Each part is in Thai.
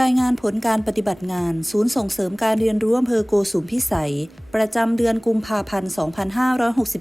รายงานผลการปฏิบัติงาน ศูนย์ส่งเสริมการเรียนรู้อำเภอโกสุมพิสัย ประจำเดือนกุมภาพันธ์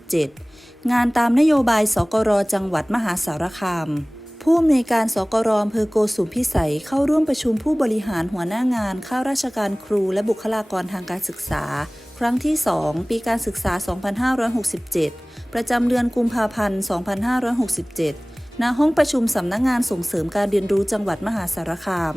2567 งานตามนโยบายสกรจังหวัดมหาสารคาม ผู้อำนวยการสกรอำเภอโกสุมพิสัยเข้าร่วมประชุมผู้บริหารหัวหน้างานข้าราชการครูและบุคลากรทางการศึกษา ครั้งที่ 2 ปีการศึกษา 2567 ประจำเดือนกุมภาพันธ์ 2567 ณ ห้องประชุมสำนักงงานส่งเสริมการเรียนรู้จังหวัดมหาสารคาม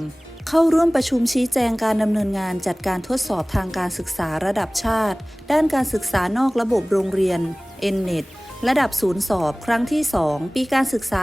เข้าร่วมประชุมชี้แจงการดำเนินงานจัดการทดสอบทางการศึกษาระดับชาติ ด้านการศึกษานอกระบบโรงเรียน n n e t ระดับศูนย์สอบครั้งที่ 2 ปีการศึกษา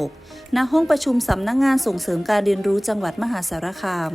2566 ณ ห้องประชุมสำนักงงานส่งเสริมการเรียนรู้จังหวัดมหาสารคาม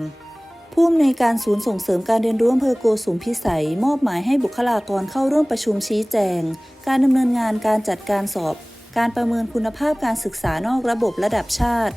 ผู้อำนวยการศูนย์ส่งเสริมการเรียนรู้อำเภอโกสุมพิสัย มอบหมายให้บุคลากรเข้าร่วมประชุมชี้แจง การดำเนินงานการจัดการสอบ การประเมินคุณภาพการศึกษานอกระบบระดับชาติ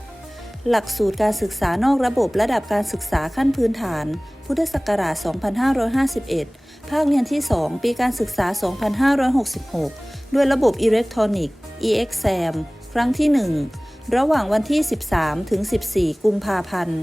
หลักสูตรการศึกษานอกระบบระดับการศึกษาขั้นพื้นฐาน พุทธศักราช 2551 ภาคเรียนที่ 2 ปีการศึกษา 2566 ด้วยระบบอิเล็กทรอนิกส์ EXAM ครั้งที่ 1 ระหว่างวันที่ 13 ถึง 14 กุมภาพันธ์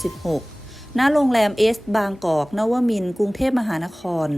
2566 ณ โรงแรมเอส บางกอก นวมิน กรุงเทพมหานคร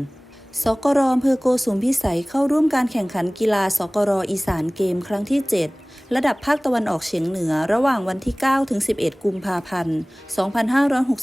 สกรอำเภอโกสุมพิสัยเข้าร่วมการแข่งขันกีฬาสกรอีสานเกมครั้งที่ 7 ระดับภาคตะวันออกเฉียงเหนือระหว่างวันที่ 9 ถึง 11 กุมภาพันธ์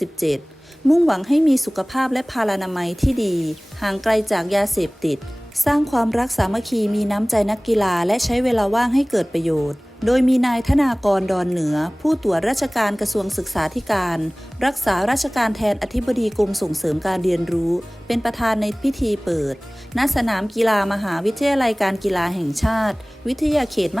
2567 มุ่งหวังให้มีสุขภาพและพารานามัยที่ดี ห่างไกลจากยาเสพติด สร้างความรักสามัคคีมีน้ำใจนักกีฬาและใช้เวลาว่างให้เกิดประโยชน์ โดยมีนายธนากรดอนเหนือ ผู้ตรวจราชการกระทรวงศึกษาธิการ รักษาราชการแทนอธิบดีกรมส่งเสริมการเรียนรู้ เป็นประธานในพิธีเปิด ณ สนามกีฬามหาวิทยาลัยการกีฬาแห่งชาติ วิทยาเขตม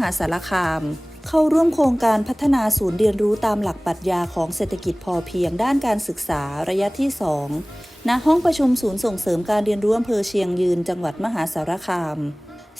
หาสารคาม เข้าร่วมโครงการพัฒนาศูนย์เรียนรู้ตามหลักปรัชญาของเศรษฐกิจพอเพียงด้านการศึกษาระยะที่ 2 ณ ห้องประชุมศูนย์ส่งเสริมการเรียนรู้อำเภอเชียงยืน จังหวัดมหาสารคาม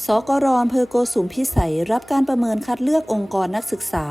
สกรอำเภอโกสุมพิสัยรับการประเมินคัดเลือกองค์กรนักศึกษา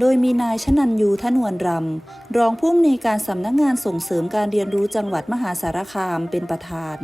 โดยมีนายชนันยูทนวนรำ รองผู้อำนวยการสำนักงงานส่งเสริมการเรียนรู้จังหวัดมหาสารคามเป็นประธาน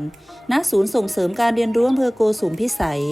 ณ ศูนย์ส่งเสริมการเรียนรู้อำเภอโกสุมพิสัย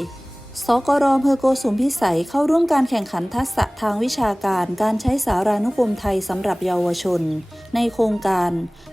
สกรอำเภอโกสุมพิสัยเข้าร่วมการแข่งขันทักษะทางวิชาการ การใช้สารานุกรมไทยสำหรับเยาวชน ในโครงการ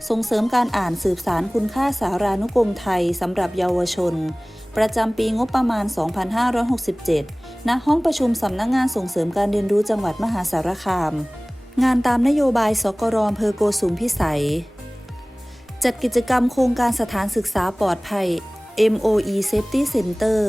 ส่งเสริมการอ่านสืบสารคุณค่าสารานุกรมไทยสำหรับเยาวชน ประจำปีงบประมาณ 2567 ณ ห้องประชุมสำนักงงานส่งเสริมการเรียนรู้จังหวัดมหาสารคาม งานตามนโยบายสกรอำเภอโกสุมพิสัย จัดกิจกรรมโครงการสถานศึกษาปลอดภัย MOE Safety Center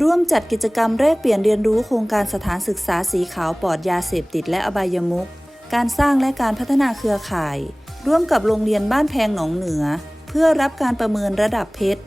ร่วมจัดกิจกรรมแลกเปลี่ยนเรียนรู้โครงการสถานศึกษาสีขาวปลอดยาเสพติดและอบายมุขการสร้างและการพัฒนาเครือข่าย ร่วมกับโรงเรียนบ้านแพงหนองเหนือ เพื่อรับการประเมินระดับเพชร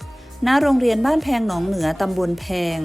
ณโรงเรียนบ้านแพงหนองเหนือตำบลแพง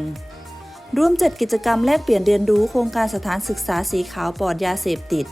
ร่วมจัดกิจกรรมแลกเปลี่ยนเรียนรู้โครงการสถานศึกษาสีขาวปลอดยาเสพติด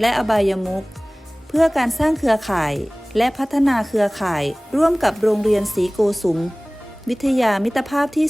และอบายมุขเพื่อการสร้างเครือข่าย และพัฒนาเครือข่าย ร่วมกับโรงเรียนสีโกสุม วิทยามิตรภาพที่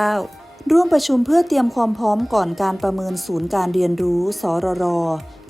209 ร่วมประชุมเพื่อเตรียมความพร้อมก่อนการประเมินศูนย์การเรียนรู้ สรร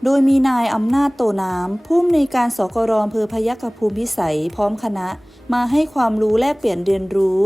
โดยมีนายอำนาจโตน้ำผู้อำนวยการสกรอำเภอพยัคฆภูมิพิสัยพร้อมคณะ มาให้ความรู้แลกเปลี่ยนเรียนรู้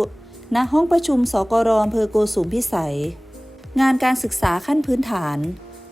ณ ห้องประชุมสกรอำเภอโกสุมพิสัย งานการศึกษาขั้นพื้นฐาน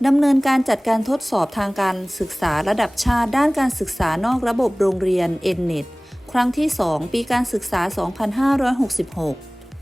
ดำเนินการจัดการทดสอบทางการศึกษาระดับชาติด้านการศึกษานอกระบบโรงเรียน n n e t ครั้งที่ 2 ปีการศึกษา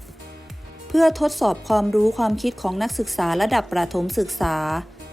2566 เพื่อทดสอบความรู้ความคิดของนักศึกษาระดับประถมศึกษา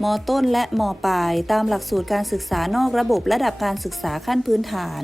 มต้นและมปลาย ตามหลักสูตรการศึกษานอกระบบระดับการศึกษาขั้นพื้นฐาน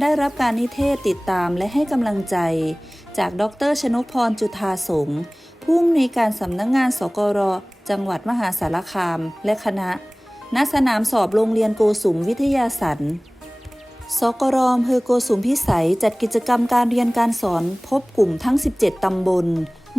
ได้รับการนิเทศติดตามและให้กำลังใจ จากดรชนกพรจุธาสงฆ์ผู้อำนวยการสำนักงงานสกร จังหวัดมหาสารคาม และคณะ ณ สนามสอบโรงเรียนโกสุมวิทยาสัน สกรอำเภอโกสุมพิสัยจัดกิจกรรมการเรียนการสอนพบกลุ่มทั้ง 17 ตำบล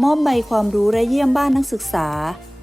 มอบใบความรู้และเยี่ยมบ้านนักศึกษา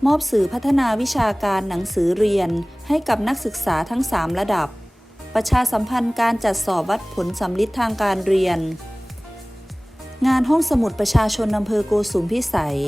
มอบสื่อพัฒนาวิชาการหนังสือเรียน ให้กับนักศึกษาทั้ง 3 ระดับ ประชาสัมพันธ์การจัดสอบวัดผลสำลิดทางการเรียน งานห้องสมุดประชาชนอำเภอโกสุมพิสัย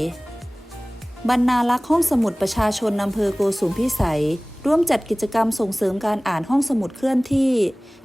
บรรณารักษ์ห้องสมุดประชาชนอำเภอโกสุมพิสัย ร่วมจัดกิจกรรมส่งเสริมการอ่านห้องสมุดเคลื่อนที่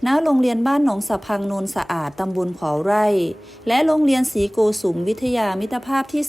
ณ โรงเรียนบ้านหนองสะพังโนนสะอาดตำบลขวาวไร่ และโรงเรียนศรีโกสุมวิทยามิตรภาพที่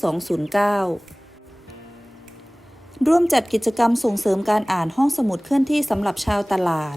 209ร่วมจัดกิจกรรมส่งเสริมการอ่านห้องสมุดเคลื่อนที่สำหรับชาวตลาด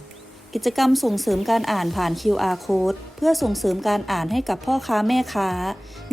กิจกรรมส่งเสริมการอ่านผ่าน QR code เพื่อส่งเสริมการอ่านให้กับพ่อค้าแม่ค้า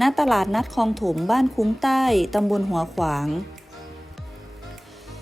ณ ตลาดนัดคลองถมบ้านคุ้มใต้ ตำบลหัวขวาง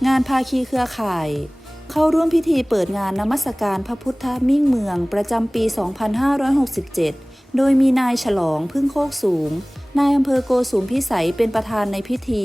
งานภาคีเครือข่าย เข้าร่วมพิธีเปิดงานนมัสการพระพุทธมิ่งเมืองประจำปี 2567 โดยมีนายฉลองพึ่งโคกสูง นายอำเภอโกสุมพิสัยเป็นประธานในพิธี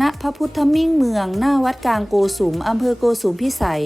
ณ พระพุทธมิ่งเมือง หน้าวัดกลางโกสุมอำเภอโกสุมพิสัย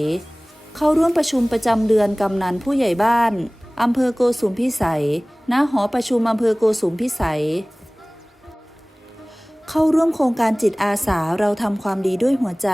เข้าร่วมประชุมประจำเดือนกำนันผู้ใหญ่บ้านอำเภอโกสุมพิสัย ณ หอประชุมอำเภอโกสุมพิสัย เข้าร่วมโครงการจิตอาสาเราทำความดีด้วยหัวใจ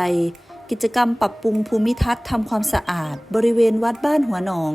กิจกรรมปรับปรุงภูมิทัศน์ทำความสะอาด บริเวณวัดบ้านหัวหนอง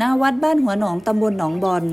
ณ วัดบ้านหัวหนองตำบลหนองบอน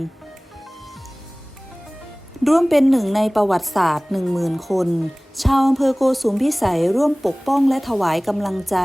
ร่วมเป็นหนึ่งในประวัติศาสตร์ 10,000 คน ชาวอำเภอโกสุมพิสัยร่วมปกป้องและถวายกำลังใจ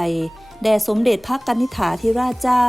แด่สมเด็จพระกนิษฐาธิราชเจ้า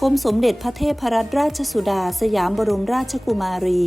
กรมสมเด็จพระเทพรัตนราชสุดา สยามบรมราชกุมารี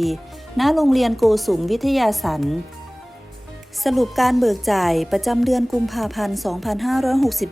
ณ โรงเรียนโกสุมวิทยาสัน สรุปการเบิกจ่ายประจำเดือนกุมภาพันธ์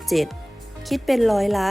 2567 คิดเป็นร้อยละ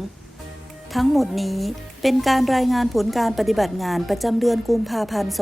84.32 ทั้งหมดนี้เป็นการรายงานผลการปฏิบัติงานประจำเดือนกุมภาพันธ์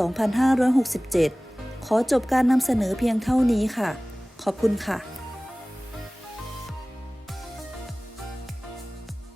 2567 ขอจบการนำเสนอเพียงเท่านี้ค่ะ ขอบคุณค่ะ